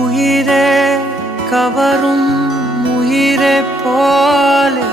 ഉയിരെ കവറും ഉയിരെ പോലെ.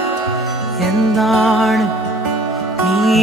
എന്താണ്? നീ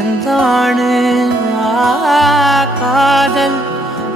എന്താണ്? ആ കാതൽ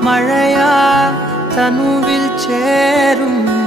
മഴയാ തനുവിൽ ചേരും.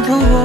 മധുവോ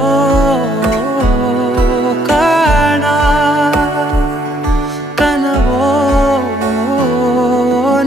കാണാ കനവോ?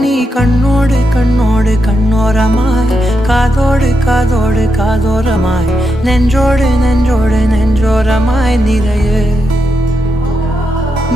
നീ കണ്ണോട് കണ്ണോട് കണ്ണോരമായി കാതോട് കാതോട് കാതോരമായി നെഞ്ചോട് നെഞ്ചോട് നെഞ്ചോരമായി നിറയെ.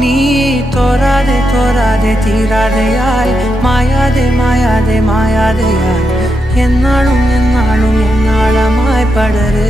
നീ തോരാതെ തോരാതെ തീരാതെയായി മായാതെ മായാതെ മായാതെയായി എന്നാളും എന്നാളും എന്നാളമായി പടരേ.